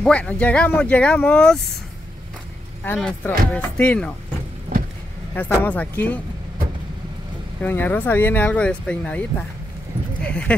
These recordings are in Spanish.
Bueno, llegamos, llegamos a nuestro destino. Ya estamos aquí. Doña Rosa viene algo despeinadita.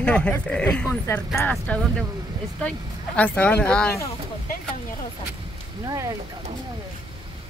No, es que estoy concertada hasta donde estoy. ¿Hasta dónde? Ah, contenta, doña Rosa. No, el camino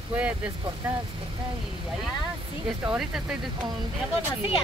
fue descortada, descortada y ahí. Ah, sí. Esto- ahorita estoy desconfiando ¿Ya conocía?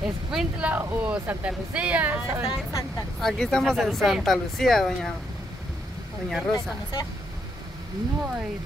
si es Cuintla o Santa Lucía. Ah, en Santa. aquí estamos Santa en. Santa Lucía, doña, doña Rosa. conocer. No, eh,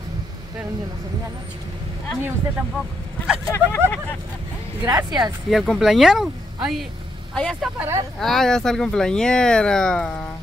pero ni lo sabía anoche. Ni usted tampoco. Gracias. ¿Y el cumpleañero? Ay, allá está parado. Ah, ya está el cumpleañero.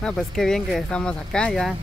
No, pues qué bien que estamos acá, ya.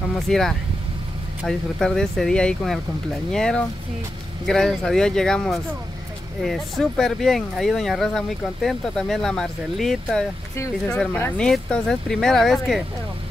Vamos a ir a, a disfrutar de este día ahí con el cumpleañero. Sí. Gracias a Dios llegamos eh, súper bien. Ahí doña Rosa muy contenta, también la Marcelita Sí, y sus hermanitos. Es primera vez que... Pero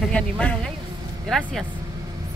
me animaron ellos. Gracias.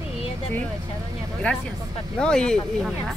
Sí, es de Sí. aprovechar, doña Rosa. Gracias. No, y,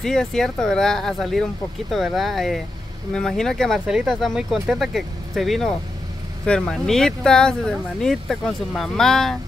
sí es cierto, ¿verdad? A salir un poquito, ¿verdad? Eh, me imagino que Marcelita está muy contenta que se vino su hermanita, su conoce. hermanita con su mamá.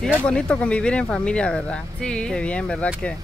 Sí, es bonito convivir en familia, ¿verdad? Sí. Qué bien, ¿verdad? Que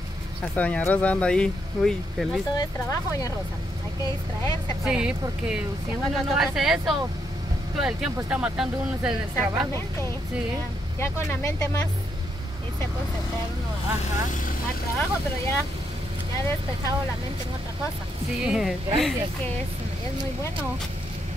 hasta Doña Rosa anda ahí, muy No feliz. todo es trabajo, doña Rosa. Hay que distraerse. para- Sí, porque si uno no hace eso, todo el tiempo está matando uno en el trabajo. Exactamente. Sí. Ya, ya con la mente más y se uno a- Ajá. al trabajo, pero ya, ya ha despejado la mente en otra cosa. Sí, Así gracias. que es, es muy bueno.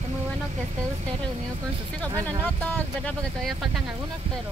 Es muy bueno que esté usted reunido con sus hijos. Bueno, Ajá. no todos, ¿verdad? Porque todavía faltan algunos, pero.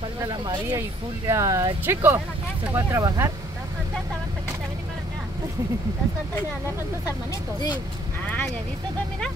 Falta la. María y Julia Chico. Se fue a trabajar. ¿Estás contenta? Ven, pequeña, vení para acá. ¿Estás contenta de andar con tus hermanitos? Sí. Ah, ¿ya viste, pues, mira?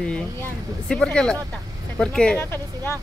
Sí. Sí, porque se la- nota, se le porque- nota la felicidad.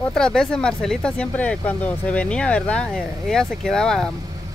Otras veces Marcelita siempre cuando se venía, ¿verdad? Eh, ella se quedaba,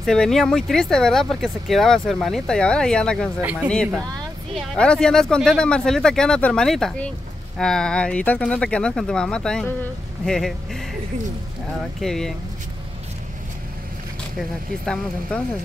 se venía muy triste, ¿verdad? Porque se quedaba su hermanita y ahora ya anda con su hermanita. Ah, sí, Ahora sí andas contenta, contenta. Marcelita, que anda tu hermanita. Sí. Ah, y estás contenta que andas con tu mamá también. Ah, qué bien. Pues aquí estamos entonces.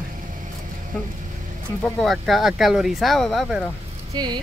Un, un poco aca- acalorizados, ¿verdad? Pero Sí.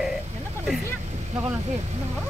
Yo no conocía. No conocía. No,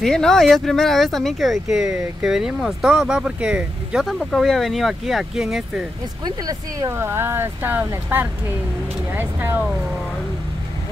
sí, no, y es primera vez también que, que, que venimos todos, ¿va? Porque yo tampoco había venido aquí, aquí en este. Escuéntele sí, ha estado en el parque y ha estado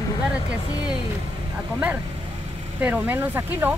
en- lugares que sí a comer, pero menos aquí no,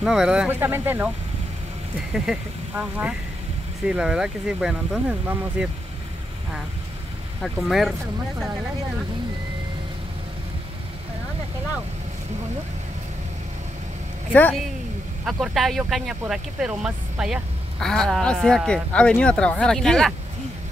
No, ¿verdad? supuestamente no. Ajá. Sí, la verdad que sí. Bueno, entonces vamos a ir a, a comer. ¿A lado? Digo yo. O sea- sí, ha cortado yo caña por aquí, pero más para allá. Ah, o sea que ha venido a trabajar aquí.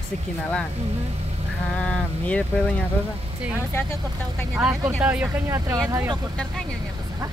Siquinalá. Ujú. Ah, mire pues, doña Rosa. Sí. Ah, o sea que he cortado caña Ah, también, doña cortado yo caña, Y es duro yo. cortar caña, doña Rosa. Ah.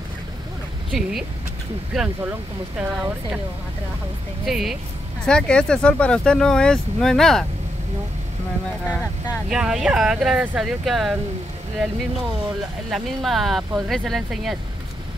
Sí, un gran solón como Ah, ¿En ahorita. serio? ¿Ha trabajado usted en Sí. eso? O sea que este sol para usted no es, no es nada. No. No es Está nada. adaptada Ya, ya, gracias a Dios que mm, el mismo, la, misma pobreza le enseña,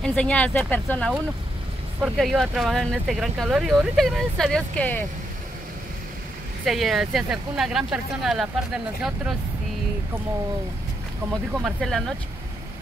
enseña a ser persona a uno. Porque yo a trabajar en este gran calor y ahorita gracias a Dios que se, se acercó una gran persona a la par de nosotros y como, como dijo Marcela anoche,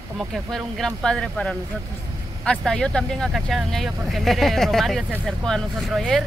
como que fuera un gran padre para nosotros. Hasta yo también acachaba en ello porque mire, Romario se acercó a nosotros ayer,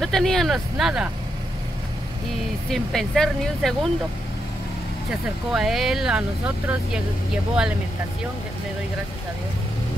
no teníamos nada y sin pensar ni un segundo se acercó a él, a nosotros, lle- llevó alimentación, le doy gracias a Dios.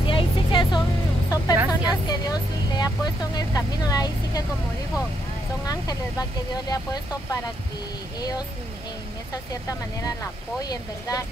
Sí, ahí sí que son, son personas Gracias. que Dios le ha puesto en el camino, ahí sí que como dijo, son ángeles ¿va? que Dios le ha puesto para que ellos en esa cierta manera la apoyen, ¿verdad?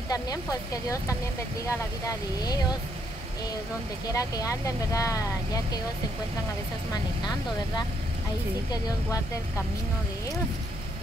Y también pues que Dios también bendiga la vida de ellos, eh, donde quiera que anden, ¿verdad? Ya que ellos se encuentran a veces manejando, ¿verdad? Ahí sí, Sí. que Dios guarde el camino de ellos.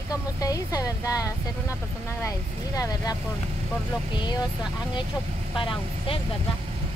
Y como usted dice, ¿verdad? Ser una persona agradecida, ¿verdad? Por, por lo que ellos han hecho para usted, ¿verdad?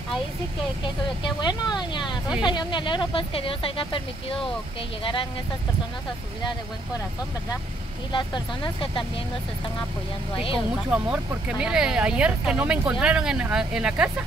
Ahí sí que, que, que bueno, doña Rosa, Sí. yo me alegro pues que Dios haya permitido que llegaran estas personas a su vida de buen corazón, ¿verdad? Y las personas que también nos están apoyando a Y ellos. con ¿va? mucho amor, porque Para mire, ayer que no me encontraron en, la- en la casa,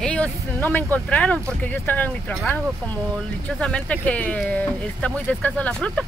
ellos no me encontraron porque yo estaba en mi trabajo, como dichosamente que está muy descasa la fruta.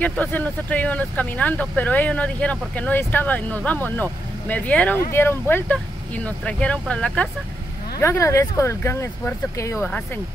Y entonces nosotros íbamos caminando, pero ellos no dijeron porque no estaba, nos vamos, no. Me vieron, dieron vuelta y nos trajeron para la casa. Yo agradezco el gran esfuerzo que ellos hacen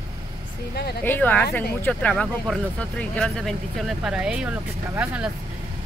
Sí, la verdad que Ellos hacen mucho trabajo grande. por nosotros y grandes bendiciones para ellos, lo que trabajan las,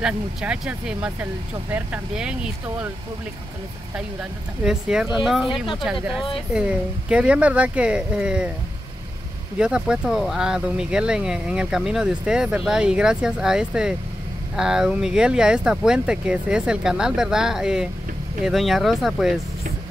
las muchachas y más el chofer también y todo el público que nos está ayudando también. Es cierto, ¿no? Sí, muchas gracias. Eh, qué bien, ¿verdad? Que eh, Dios ha puesto a don Miguel en, en el camino de ustedes, ¿verdad? Y gracias a este, a don Miguel y a esta fuente que es, es el canal, ¿verdad? Eh, eh, doña Rosa, pues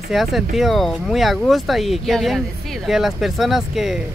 se ha sentido muy a gusto y, Y qué bien que las personas que,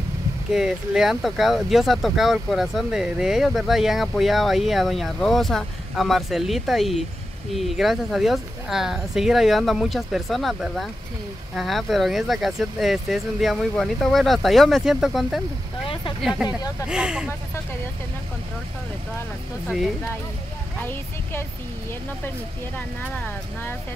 que le han tocado, Dios ha tocado el corazón de, de ellos, ¿verdad? Y han apoyado ahí a doña Rosa, a Marcelita y, y gracias a Dios a seguir ayudando a muchas personas, ¿verdad? Sí. Ajá, pero en esta ocasión este es un día muy bonito. Bueno, hasta yo me siento contento. Todo es el plan de Dios, ¿verdad? ¿Cómo es eso que Dios tiene el control sobre todas las cosas, Sí. verdad? Y ahí sí que si Él no permitiera nada, nada se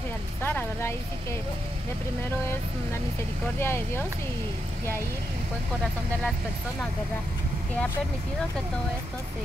realizara, ¿verdad? Ahí sí que de primero es la misericordia de Dios y, y ahí el buen corazón de las personas, ¿verdad? Que ha permitido que todo esto se,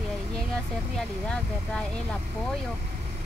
se llegue a ser realidad, ¿verdad? El apoyo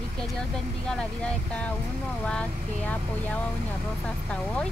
y que Dios bendiga la vida de cada uno, va, que ha apoyado a Doña Rosa hasta hoy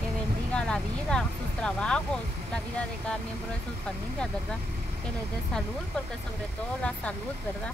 que bendiga la vida, sus trabajos, la vida de cada miembro de sus familias, ¿verdad? Que les dé salud, porque sobre todo la salud, ¿verdad?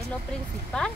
Es lo principal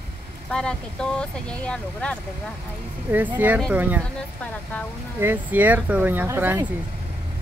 para que todo se llegue a lograr, ¿verdad? Ahí sí Es cierto, doña. para cada uno Es cierto, doña. Francis.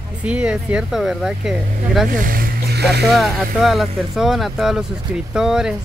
Ahí Sí, es cierto, ¿verdad? Que gracias a, toda- a todas las personas, a todos los suscriptores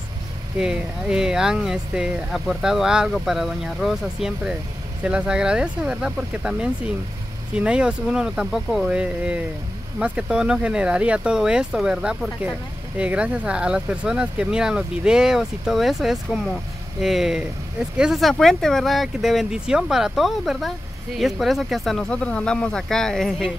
que eh, han este, aportado algo para Doña Rosa, siempre se las agradece, ¿verdad? Porque también sin, sin ellos uno no tampoco, eh, eh, más que todo, no generaría todo esto, ¿verdad? Porque gracias a, a las personas que miran los videos y todo eso es como, es que es esa fuente, ¿verdad? De bendición para todos, ¿verdad? Sí. Y es por eso que hasta nosotros andamos acá sí,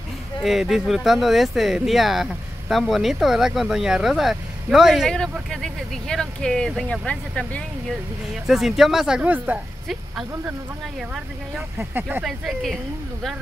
disfrutando de este día tan bonito, ¿verdad? Con Doña Rosa. Yo No, me alegro porque dije- dijeron que doña Francia también. Y yo dije yo, se "Ah, sintió más a ¿dónde gusto. Sí, ¿a dónde nos van a llevar? Dije yo. Yo pensé que en un lugar.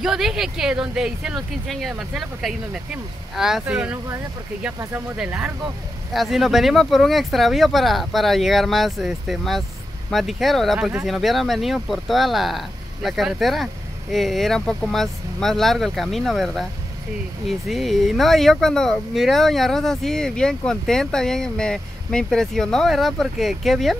Yo dije que donde hicieron los 15 años de Marcela, porque ahí nos metimos. Ah, sí. Pero no fue así porque ya pasamos de largo. Así nos venimos por un extravío para, para llegar más, este, más, más ligero, ¿verdad? Porque si nos hubieran venido por toda la, la carretera, eh, era un poco más, más largo el camino, ¿verdad? Sí. Y sí, y no, y yo cuando miré a Doña Rosa así, bien contenta, bien, me, me impresionó, ¿verdad? Porque qué bien,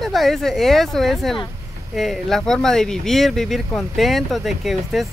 ¿verdad? Ese, eso es el, eh, la forma de vivir, vivir contentos, de que usted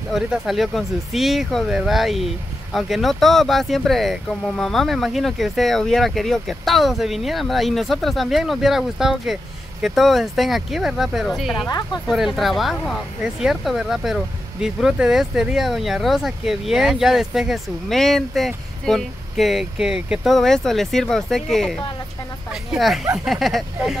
ahorita salió con sus hijos, ¿verdad? Y aunque no todo va siempre como mamá, me imagino que usted hubiera querido que todos se vinieran, ¿verdad? Y nosotros también nos hubiera gustado que, que todos estén aquí, ¿verdad? Pero Sí. Trabajos, por el trabajo, es cierto, ¿verdad? Pero disfrute de este día, doña Rosa, que bien, ya despeje su mente, Sí. con, que, que, que todo esto le sirva a usted que todas las penas para mí. Cuando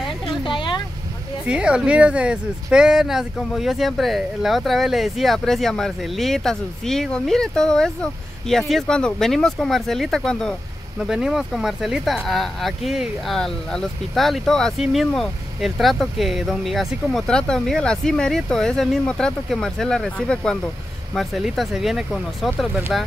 entre usted allá, olvídese Sí, olvídese de sus penas, y como yo siempre la otra vez le decía, aprecia a Marcelita, a sus hijos, mire todo eso. Y así Sí. es cuando venimos con Marcelita, cuando nos venimos con Marcelita a- aquí al, al hospital y todo, así mismo el trato que don Miguel, así como trata don Miguel, así merito, es el mismo trato que Marcela recibe Ajá. cuando Marcelita se viene con nosotros, ¿verdad?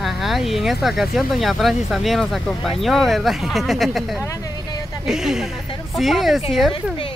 Ajá, y en esta ocasión doña Francis también nos acompañó, ¿verdad? Ahora me vine yo también a conocer un poco. Sí, es cierto. De este,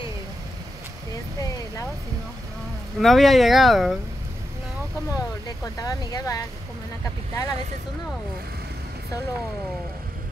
de este lado, sí, no, no, No había llegado. No, como le contaba Miguel, va, como en la capital, a veces uno solo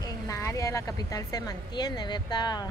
en la área de la capital se mantiene, ¿verdad?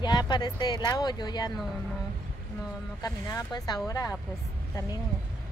Ya para este lado yo ya no, no, no, no caminaba, pues ahora pues también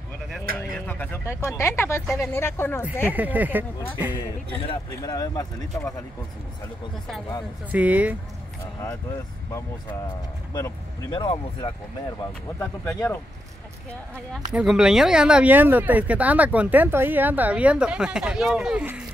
Bueno, en esta, en eh, esta ocasión. estoy pues, contenta pues de venir a conocer que me Porque primera, primera vez Marcelita va a salir con, su, salió con Pues sus hermanos. con su- Sí. Ajá, entonces vamos a. Bueno, primero vamos a ir a comer, vamos. ¿Dónde está el cumpleañero? Aquí, allá. El cumpleañero ya anda viendo, es que anda contento ahí, anda viendo. Contenta, está viendo.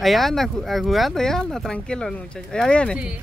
Allá anda ah, jugando, ya anda tranquilo el muchacho. Ya viene. Sí.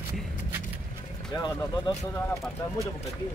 Ya no, no, no, no se van a apartar mucho porque aquí.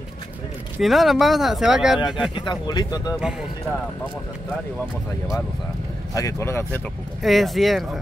Si no, nos vamos a, se va a quedar. Aquí está Julito, entonces vamos a ir a, vamos a entrar y vamos a llevarlos a, a que conozcan el centro comercial. Es cierto.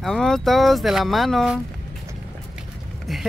Vamos, todos de la mano.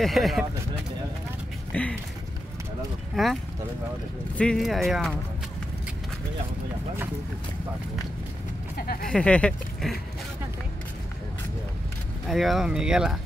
¿Ah? Sí, sí, ahí vamos. ha llegado Miguel a,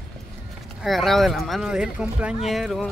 agarrado de la mano del compañero.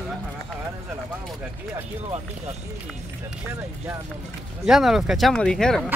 Agárrense la mano porque aquí, aquí los bandidos, aquí si se pierde ya no los cachamos. Ya no los cachamos, dijeron.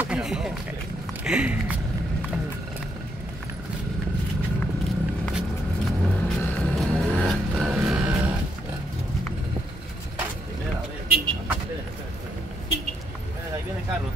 Ahí viene Carlos.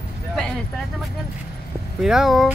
Cuidado.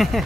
Vengan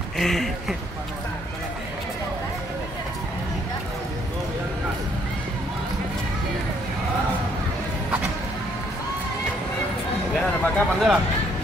para acá, bandera.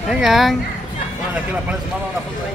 Vengan. Aquí una foto ahí.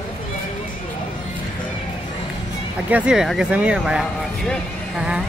Aquí así ve, a que se mire para allá. Aquí ve. Ajá.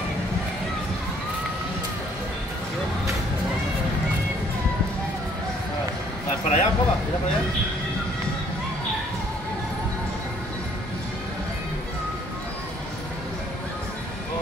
Para allá, papá, mira para allá.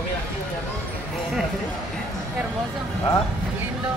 Hermoso, ¿Ah? lindo.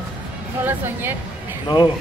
No la soñé No.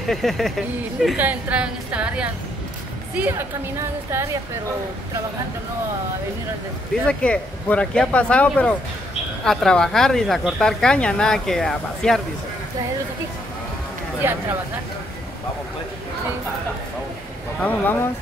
y nunca he entrado en esta área. Sí, a caminar en esta área, pero trabajando, no a venir a Dice que por aquí ha pasado, pero a trabajar, dice, a cortar caña, nada que a vaciar, dice. Sí, a trabajar. Vamos, pues. Sí. Vamos, vamos.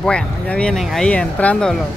Bueno, ya vienen ahí entrando los,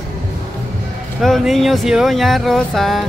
los niños y doña Rosa.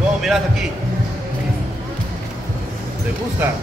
No, mirad aquí. ¿Te gusta?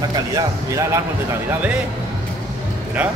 La calidad. Mira el árbol de Navidad, ve. Mira.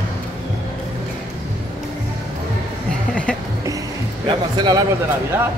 Mira, Marcela, el árbol de Navidad.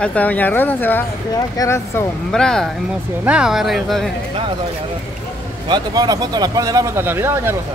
Hasta doña Rosa se va, se va a quedar asombrada, emocionada, va a regresar. Doña Rosa. ¿Me vas a tomar una foto a la par del árbol de Navidad, doña Rosa?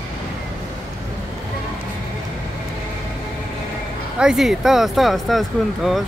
Ay, sí, todos, todos, todos juntos.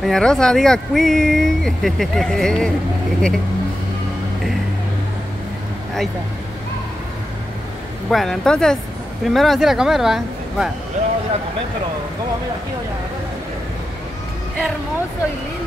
Doña Rosa, diga cui. Ahí está. Bueno, entonces, primero vamos a ir a comer, ¿va? Bueno. Primero vamos a ir a comer, pero ¿cómo mira aquí, doña Rosa? Hermoso y lindo.